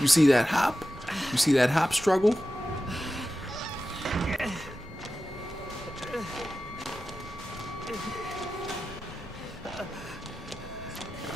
You see that hop? You see that hop struggle?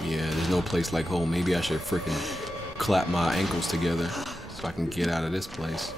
Yeah, there's no place like home. Maybe I should freaking clap my ankles together so I can get out of this place.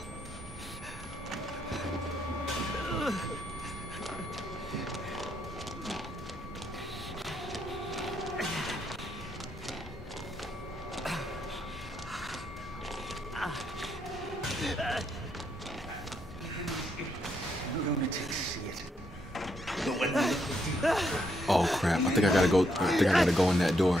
Oh crap! I think I gotta go. I think I gotta go in that door.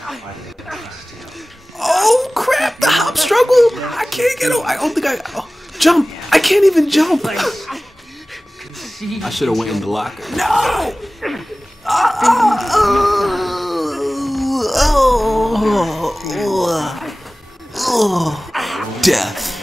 why do they trust him? Oh crap! The hop struggle. I can't get. I don't think I. Oh, jump! I can't even jump. I should have went in the locker. No! Ah, oh, oh, oh, death.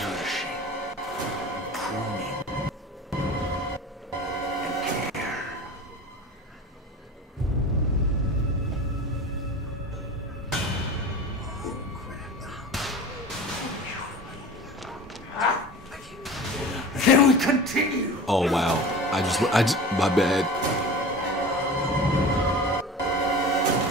Then we continue. Oh wow! I just, I just, my bad.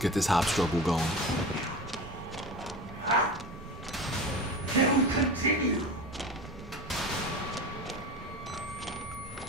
Get this hop struggle going.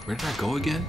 Where did I go again?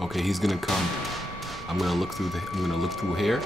Okay, he's gonna come. I'm gonna look through the. I'm gonna look through here,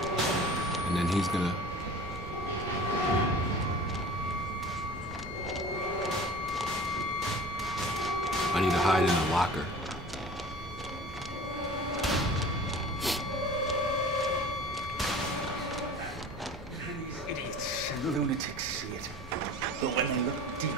and then he's gonna. I need to hide in a locker. These idiots and lunatics see it. But when they look deep,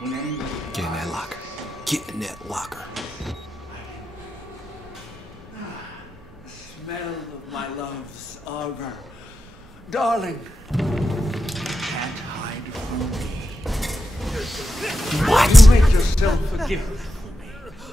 when anybody Get in that locker. Get in that locker. smell of my love's arbor, darling, can't hide from. What? You make yourself for me.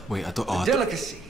Wait, I thought. Oh, I Delicacy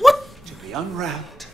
what? to be unwrapped.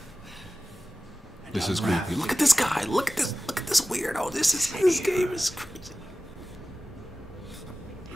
and This is creepy. Look at this guy. Look at this. Look at this weirdo. This is this game is crazy.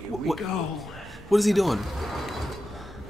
Here we what- go. What is he doing?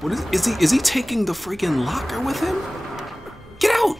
What is is he is he taking the freaking locker with him? Get out!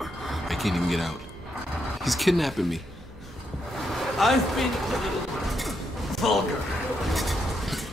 I can't even get out. He's kidnapping me. I've been a little vulgar.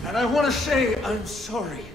And I want to say I'm sorry.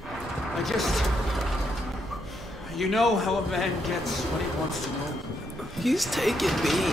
I just. You know how a man gets what he wants to know. He's taking me.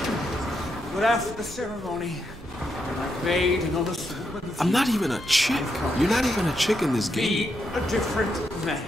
But after the ceremony, I made an honest woman... I'm not even a chick. You're not even a chick in this game. be a different man.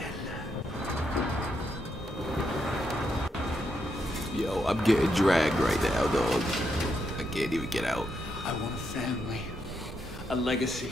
Yo, I'm getting dragged right now, dog. I can't even get out. I want a family, a legacy,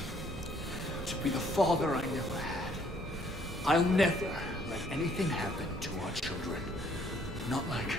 be the father I never had. I'll never let anything happen to our children. Not like.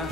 I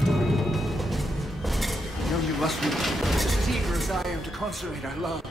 you must be as eager as I am to consummate our love.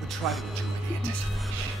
But try to enjoy the anticipation,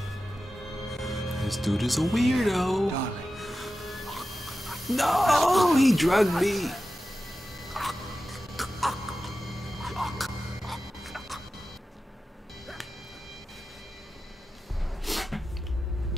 This dude is a weirdo. darling. No, he drugged me.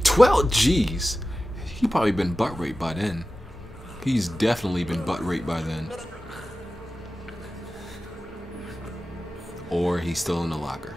Twelve G's. He probably been butt raped by then. He's definitely been butt raped by then. Or he's still in the locker.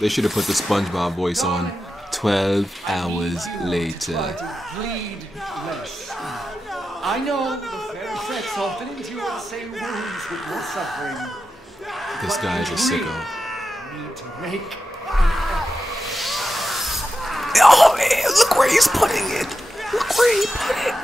They should have put the SpongeBob voice on 12 hours later. I know the fair sex often the same wounds with your suffering. This guy is a sicko. Oh man, look where he's putting it! Look where he put it!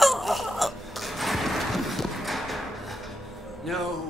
Oh, no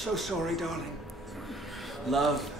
so sorry, darling. Love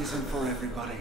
isn't for everybody.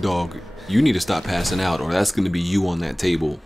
Dog, you need to stop passing out, or that's gonna be you on that table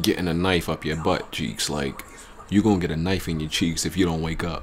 getting a knife up your butt cheeks. Like, you're gonna get a knife in your cheeks if you don't wake up.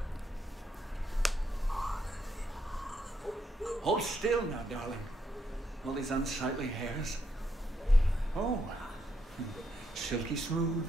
Hold still now, darling. All these unsightly hairs. Oh, silky smooth.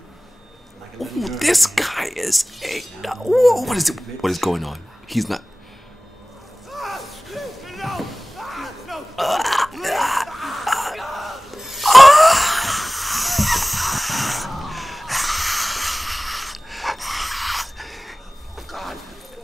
Like Ooh, this guy is a. What is it? What is going on? He's not.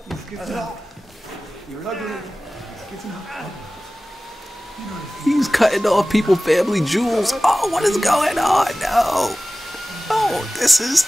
You've given up. You're ugly. You've given up. He's cutting off people family jewels. Oh, what is going on? No. Oh, this is.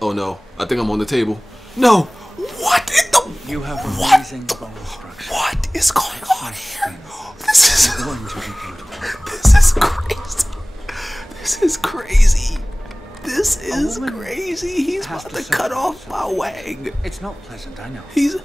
Oh no, I think I'm on the table. No! What in the. You have What? amazing bone structure. What is going on here? This is. Going to be beautiful. This is crazy. This is crazy. This is crazy. He's about to to cut off my wang. It's not pleasant, I know. He's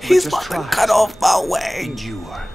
he's about to cut off my wang. Endure.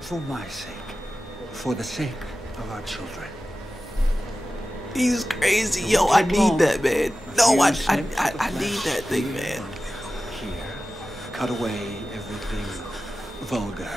For my sake. For the sake of our children. He's crazy, yo. I need that, man. No, I I, I, I need that thing, man. Cut away everything vulgar.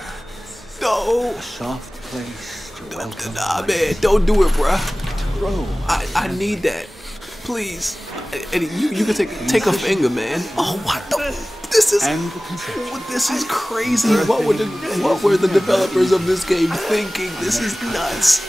No, A soft place to welcome nah, man. Don't do it, bruh. to grow. I, I need that. Please. And you you can take take a finger, man. Oh, what the? This is And the conception. This is crazy. What were the what were the developers of this game thinking? This is nuts.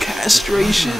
Castration.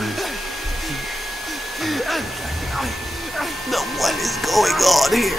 No, what is going on here?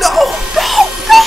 No, no.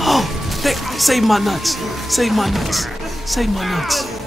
Oh, they, save my nuts. Save my nuts. Save my nuts.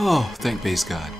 Oh, thank base God.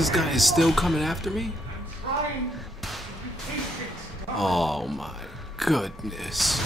This guy is still coming after me? Oh my goodness.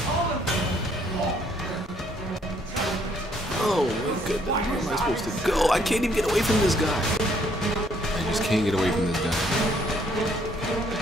Oh my goodness. Where am I supposed to go? I can't even get away from this guy. I just can't get away from this guy.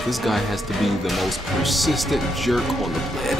This guy has to be the most persistent jerk on the planet.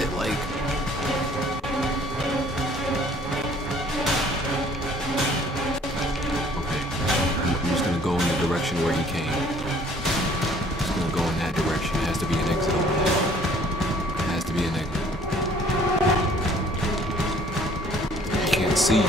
He came. Just gonna go in that direction. It has to be an exit over there. It has to be an exit. I can't see.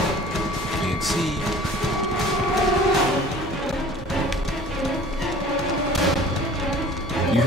Can't see. You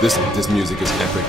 this this music is epic.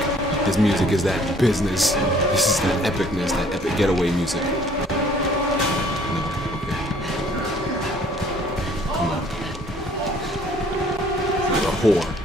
This music is that business. This is that epicness, that epic getaway music. Whore.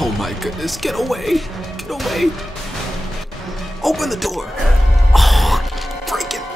Oh my goodness, get away! Get away! Open the door! Oh, freaking!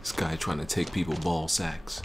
This guy trying to take people ball sacks.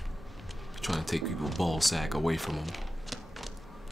To take people ball sack away from him.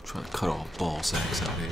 Trying to cut off ball sacks out here.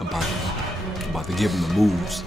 I'm about to, I'm about to give him the moves.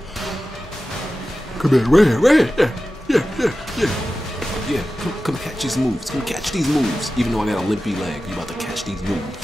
Come here, right here, right here. Yeah, yeah, yeah, yeah. Yeah, come, come catch these moves. Come catch these moves. Even though I got a limpy leg, you about to catch these moves.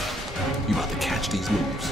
You about to catch these moves.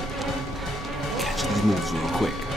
Catch these moves real quick.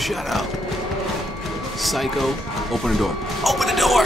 Shut up. Psycho, open the door. Open the door!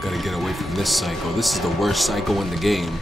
Gotta get away from this psycho. This is the worst psycho in the game.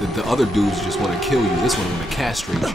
The, the other dudes just want to kill you. This one want to castrate you.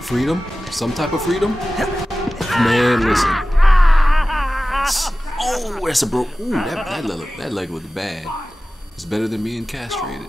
Freedom? Some type of freedom? Man, listen. Oh, that's a bro. Ooh, that, that, leg, that leg was bad. It's better than being castrated.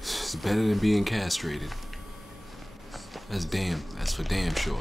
It's better than being castrated. That's damn. That's for damn sure.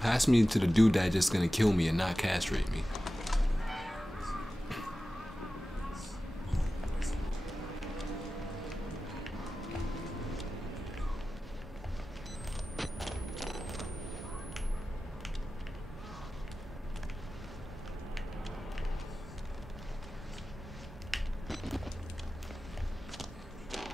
Pass me to the dude that just gonna kill me and not castrate me.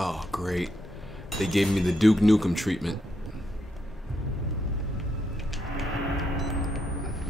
Oh, great. They gave me the Duke Nukem treatment.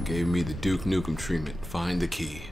Gave me the Duke Nukem treatment. Find the key.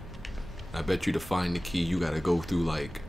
I bet you to find the key, you gotta go through like.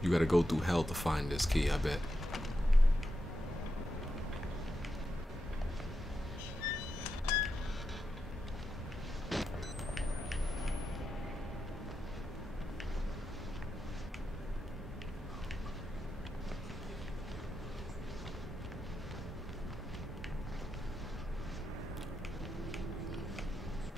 You gotta go through hell to find this key, I bet.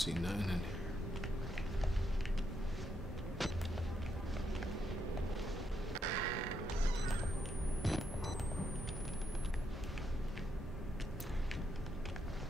See nothing in here.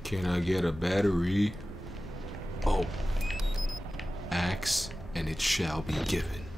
Can I get a battery? Oh. Axe, and it shall be given.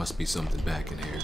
Must be something back in here.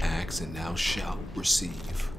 Axe and thou shalt receive.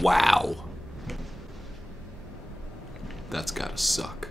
Wow. That's gotta suck.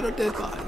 That's a lot of dead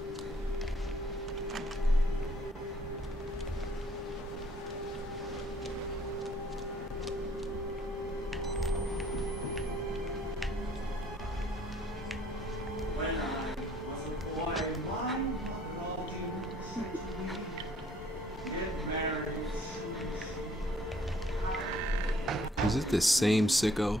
bodies. Is it the same sicko?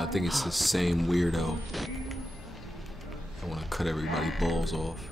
I think it's the same weirdo. I want to cut everybody balls off.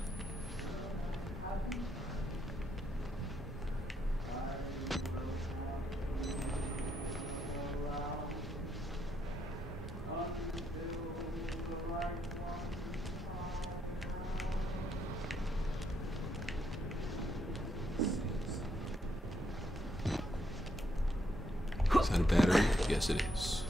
Is that a battery? Yes, it is.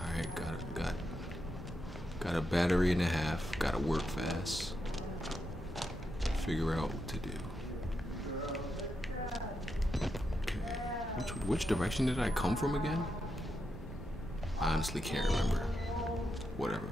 Alright, got it. Got, got a battery and a half. Gotta work fast. Figure out what to do. Okay. Which, which direction did I come from again? I honestly can't remember. Whatever.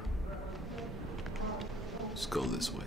Let's go this way.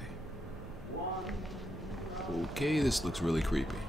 Okay, this looks really creepy.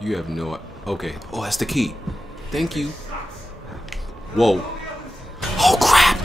You have no... Okay. Oh, that's the key. Thank you. Whoa. Oh, crap!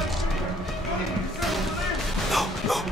No, no.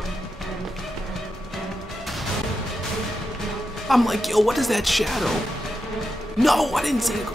I'm like, yo, what is that shadow? No, I didn't see it.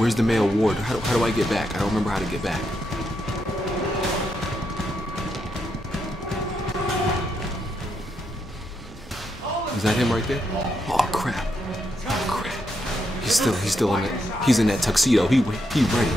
Where's the male ward? How do, how do I get back? I don't remember how to get back. Is that him right there? Oh crap! Oh crap! He's still he's still in that he's in that tuxedo. He he ready.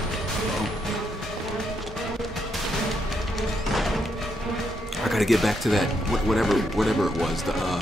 I gotta get back to that whatever whatever it was. The uh,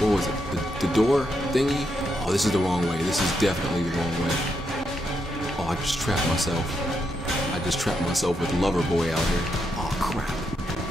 what was it? The, the door thingy? Oh, this is the wrong way. This is definitely the wrong way. Oh, I just trapped myself. I just trapped myself with Lover Boy out here. Oh crap.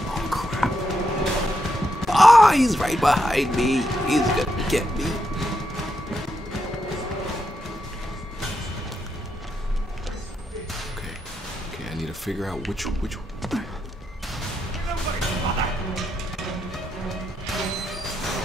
Oh crap. Ah, he's right behind me. He's gonna get me. Okay. Okay, I need to figure out which which Oh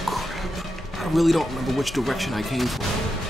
crap. I really don't remember which direction I came from.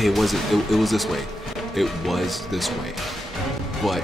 Okay, it was it, it, was this way. It was this way. But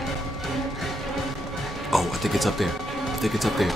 Oh, I think it's up there. I think it's up there.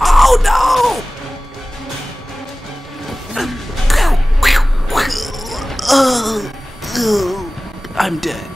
Oh no! Oh, oh, I'm dead.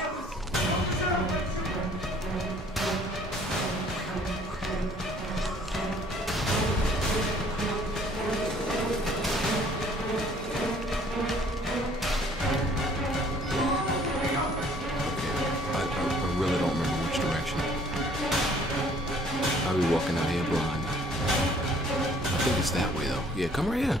Come right here.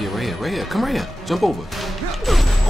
Yeah, right here, right here. Come right here. Jump over.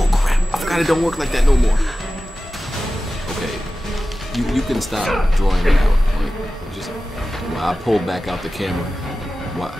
Oh crap! I forgot it don't work like that no more. Okay, you you can stop drawing it out. Like just, well, I pulled back out the camera. What?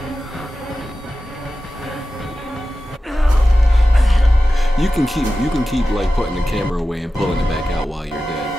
You can keep you can keep like putting the camera away and pulling it back out while you're dead.